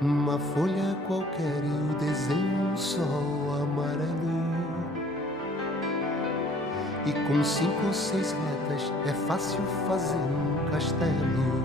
Uma folha qualquer e o desenho um sol amarelo. E com cinco ou seis retas é fácil fazer um castelo.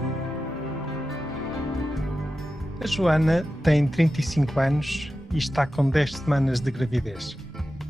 A Joana tem 35 anos e está com 10 semanas de gravidez.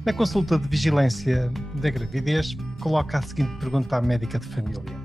Na consulta de vigilância da gravidez, coloca a seguinte pergunta à médica de família.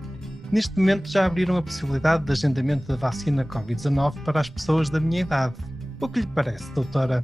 Neste momento já abriram a possibilidade de agendamento da vacina Covid-19 para as pessoas da minha idade. O que lhe parece, doutora?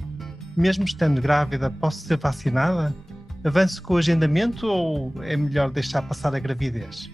Mesmo estando grávida, posso ser vacinada? Avanço com o agendamento ou é melhor deixar passar a gravidez?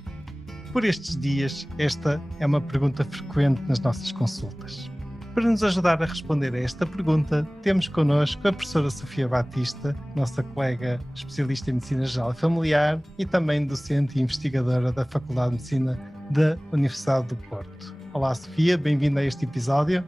Por estes dias, esta é uma pergunta frequente nas nossas consultas. Para nos ajudar a responder a esta pergunta, temos connosco a professora Sofia Batista, nossa colega especialista em Medicina Geral e Familiar e também docente e investigadora da Faculdade de Medicina da Universidade do Porto. Olá, Sofia, bem-vinda a este episódio.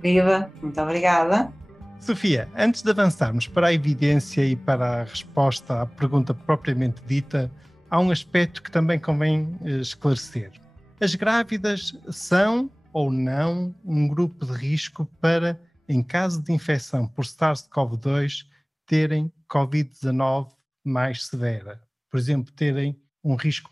Viva, muito obrigada. Sofia, antes de avançarmos para a evidência e para a resposta à pergunta propriamente dita, há um aspecto que também convém eh, esclarecer. As grávidas são ou não um grupo de risco para, em caso de infecção por SARS-CoV-2, terem Covid-19 mais severa. Por exemplo, terem um risco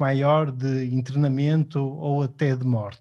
maior de internamento ou até de morte.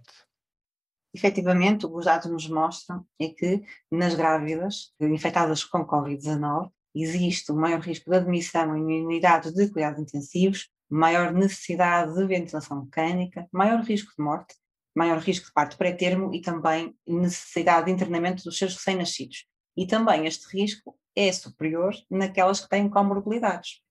Efetivamente, o que os dados nos mostram é que nas grávidas infectadas com Covid-19 existe um maior risco de admissão em unidades de cuidados intensivos, maior necessidade de ventilação mecânica, maior risco de morte, maior risco de parto pré-termo e também necessidade de internamento dos seus recém-nascidos. E também este risco é superior naquelas que têm comorbilidades.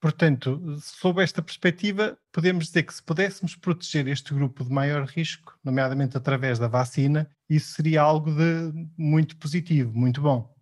Portanto, sob esta perspectiva, podemos dizer que se pudéssemos proteger este grupo de maior risco, nomeadamente através da vacina, isso seria algo de muito positivo, muito bom.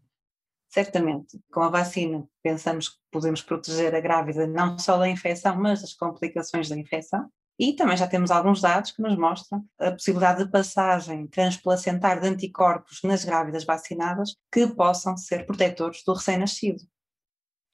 Certamente, com a vacina pensamos que podemos proteger a grávida não só da infecção, mas das complicações da infecção. E também já temos alguns dados que nos mostram a possibilidade de passagem transplacentar de anticorpos nas grávidas vacinadas que possam ser protetores do recém-nascido.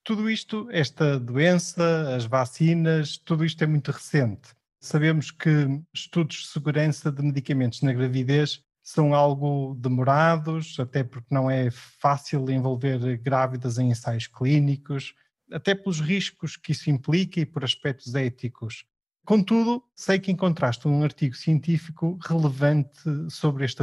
Tudo isto, esta doença, as vacinas, tudo isto é muito recente. Sabemos que estudos de segurança de medicamentos na gravidez são algo demorados, até porque não é fácil envolver grávidas em ensaios clínicos, até pelos riscos que isso implica e por aspectos éticos. Contudo, sei que encontraste um artigo científico relevante sobre este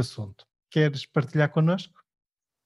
assunto. Queres partilhar connosco?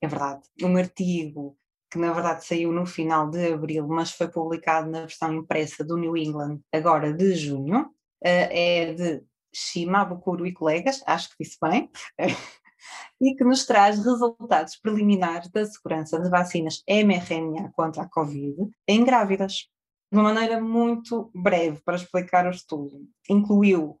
É verdade. Um artigo que na verdade saiu no final de abril, mas foi publicado na versão impressa do New England agora de junho, é de Shimabukuro e colegas, acho que disse bem, e que nos traz resultados preliminares da segurança de vacinas mRNA contra a Covid em grávidas. De uma maneira muito breve para explicar o estudo, incluiu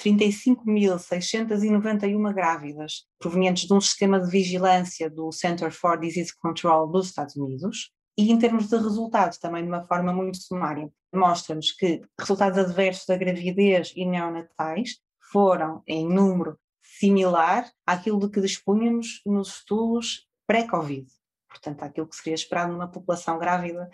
35.691 grávidas provenientes de um sistema de vigilância do Center for Disease Control dos Estados Unidos. E em termos de resultados, também de uma forma muito sumária, mostra-nos que resultados adversos da gravidez e neonatais foram em número similar àquilo de que dispunhamos nos estudos pré-Covid. Portanto, aquilo que seria esperado numa população grávida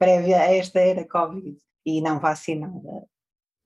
prévia a esta era Covid e não vacinada.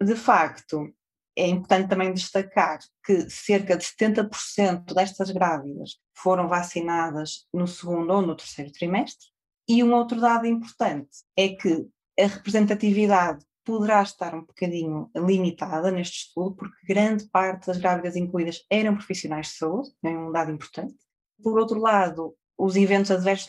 De facto, é importante também destacar que cerca de 70% destas grávidas foram vacinadas no segundo ou no terceiro trimestre. E um outro dado importante é que a representatividade poderá estar um bocadinho limitada neste estudo, porque grande parte das grávidas incluídas eram profissionais de saúde, é um dado importante. Por outro lado, os eventos adversos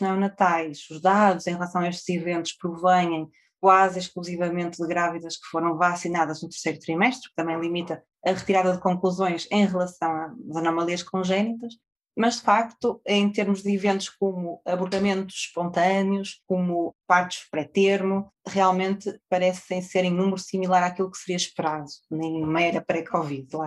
neonatais, os dados em relação a estes eventos provêm quase exclusivamente de grávidas que foram vacinadas no terceiro trimestre, que também limita a retirada de conclusões em relação às anomalias congénitas, Mas, de facto, em termos de eventos como abortamentos espontâneos, como partos pré-termo, realmente parecem ser em número similar àquilo que seria esperado, nem era pré-Covid, lá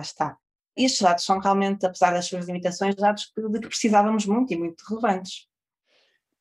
está. Estes dados são realmente, apesar das suas limitações, dados de que precisávamos muito e muito relevantes.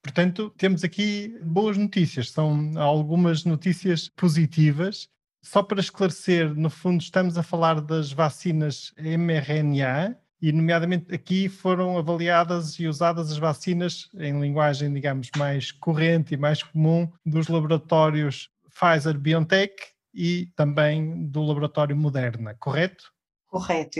Portanto, temos aqui boas notícias, são algumas notícias positivas. Só para esclarecer, no fundo, estamos a falar das vacinas mRNA e, nomeadamente, aqui foram avaliadas e usadas as vacinas em linguagem, digamos, mais corrente e mais comum dos laboratórios Pfizer BioNTech e também do laboratório Moderna, correto? Correto,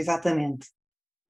exatamente.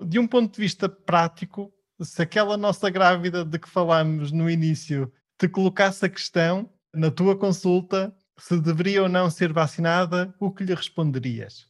De um ponto de vista prático, se aquela nossa grávida de que falámos no início te colocasse a questão na tua consulta se deveria ou não ser vacinada, o que lhe responderias?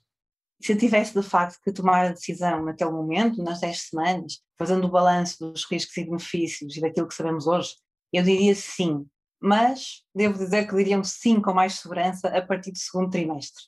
Se eu tivesse de facto que tomar a decisão naquele momento, nas 10 semanas, fazendo o balanço dos riscos e benefícios e daquilo que sabemos hoje, eu diria sim. Mas devo dizer que diria um sim com mais segurança a partir do segundo trimestre.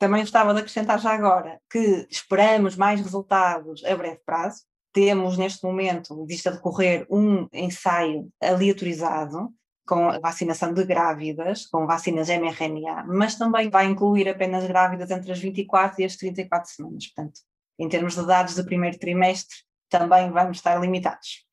Também gostava de acrescentar já agora que esperamos mais resultados a breve prazo, temos neste momento, existe a decorrer um ensaio aleatorizado com a vacinação de grávidas, com vacinas mRNA, mas também vai incluir apenas grávidas entre as 24 e as 34 semanas. Portanto, em termos de dados do primeiro trimestre, também vamos estar limitados.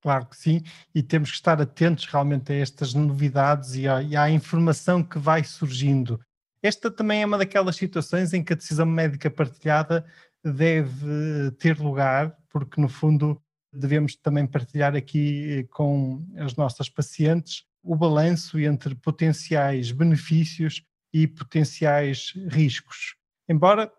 Claro que sim, e temos que estar atentos realmente a estas novidades e à, e à informação que vai surgindo. Esta também é uma daquelas situações em que a decisão médica partilhada deve ter lugar, porque no fundo devemos também partilhar aqui eh, com as nossas pacientes o balanço entre potenciais benefícios e potenciais riscos. Embora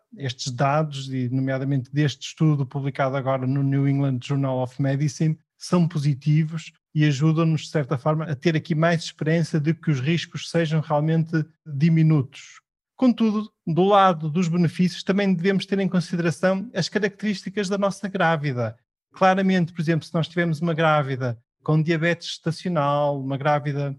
estes dados, e nomeadamente deste estudo publicado agora no New England Journal of Medicine, são positivos e ajudam-nos, de certa forma, a ter aqui mais esperança de que os riscos sejam realmente diminutos. Contudo, do lado dos benefícios, também devemos ter em consideração as características da nossa grávida. Claramente, por exemplo, se nós tivermos uma grávida com diabetes estacional, uma grávida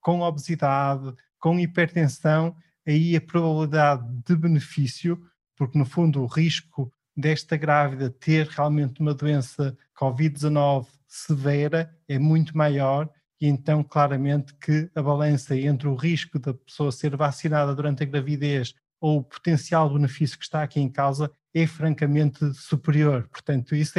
com obesidade, com hipertensão, aí a probabilidade de benefício, porque no fundo o risco desta grávida ter realmente uma doença COVID-19 severa é muito maior e então claramente que a balança entre o risco da pessoa ser vacinada durante a gravidez ou o potencial benefício que está aqui em causa é francamente superior. Portanto, isso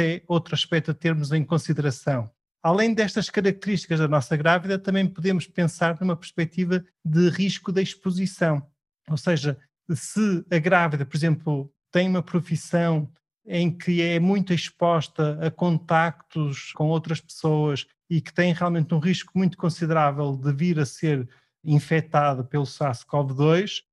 é outro aspecto a termos em consideração. Além destas características da nossa grávida, também podemos pensar numa perspectiva de risco da exposição. Ou seja, se a grávida, por exemplo, tem uma profissão em que é muito exposta a contactos com outras pessoas e que tem realmente um risco muito considerável de vir a ser infectada pelo SARS-CoV-2,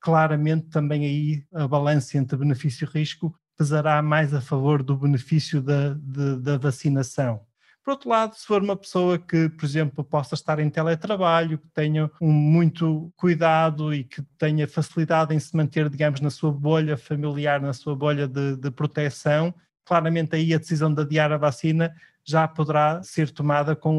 claramente também aí a balança entre benefício e risco pesará mais a favor do benefício da, de, da vacinação. Por outro lado, se for uma pessoa que, por exemplo, possa estar em teletrabalho, que tenha um muito cuidado e que tenha facilidade em se manter, digamos, na sua bolha familiar, na sua bolha de, de proteção, claramente aí a decisão de adiar a vacina já poderá ser tomada com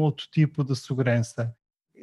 outro tipo de segurança.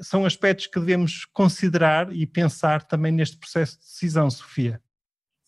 São aspectos que devemos considerar e pensar também neste processo de decisão, Sofia.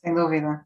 Sem dúvida.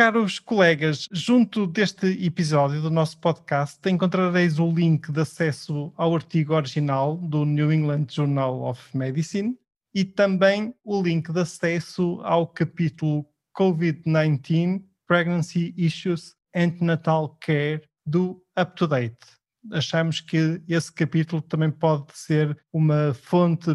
Caros colegas, junto deste episódio do nosso podcast encontrareis o link de acesso ao artigo original do New England Journal of Medicine e também o link de acesso ao capítulo COVID-19 Pregnancy Issues Antenatal Care do Up to Date. Achamos que esse capítulo também pode ser uma fonte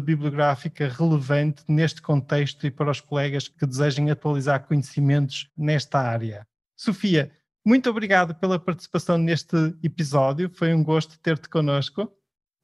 bibliográfica relevante neste contexto e para os colegas que desejem atualizar conhecimentos nesta área. Sofia, muito obrigado pela participação neste episódio, foi um gosto ter-te connosco.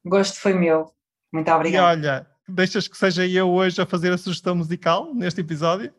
Gosto foi meu, muito obrigado. E olha, deixas que seja eu hoje a fazer a sugestão musical neste episódio?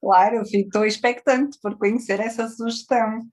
Claro, fico expectante por conhecer essa sugestão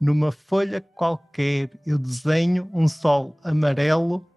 numa folha qualquer eu desenho um sol amarelo,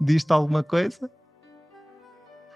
diz-te alguma coisa?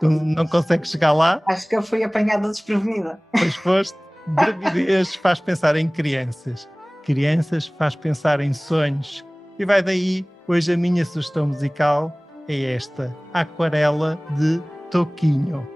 Tu não consegues chegar lá? Acho que eu fui apanhada desprevenida. Pois foste. Gravidez faz pensar em crianças. Crianças faz pensar em sonhos. E vai daí, hoje a minha sugestão musical é esta: Aquarela de Toquinho.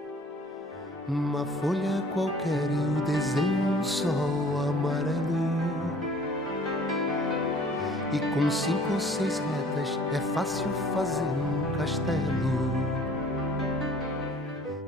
Uma folha qualquer eu desenho um sol amarelo E com cinco ou seis retas é fácil fazer um castelo.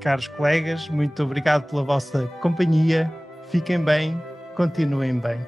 Caros colegas, muito obrigado pela vossa companhia. Fiquem bem, continuem bem.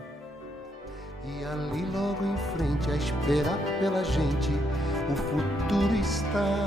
E ali logo em frente, a esperar pela gente, o futuro está.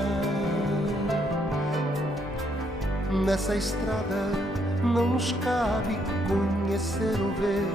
Nessa estrada não nos cabe conhecer ou ver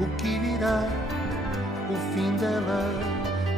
o que virá, o fim dela.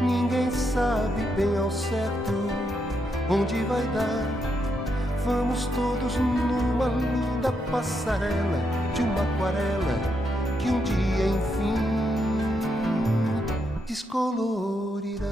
Ninguém sabe bem ao certo onde vai dar. Vamos todos numa linda passarela de uma aquarela que um dia enfim descolorirá.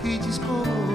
Que descolorirá.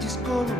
Descolorirá.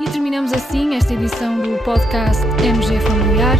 E terminamos assim esta edição do podcast MG Familiar.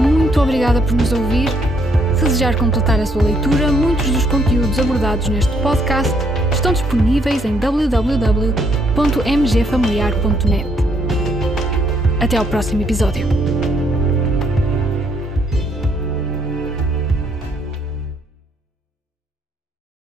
Muito obrigada por nos ouvir. Se desejar completar a sua leitura, muitos dos conteúdos abordados neste podcast estão disponíveis em www.mgfamiliar.net. Até ao próximo episódio.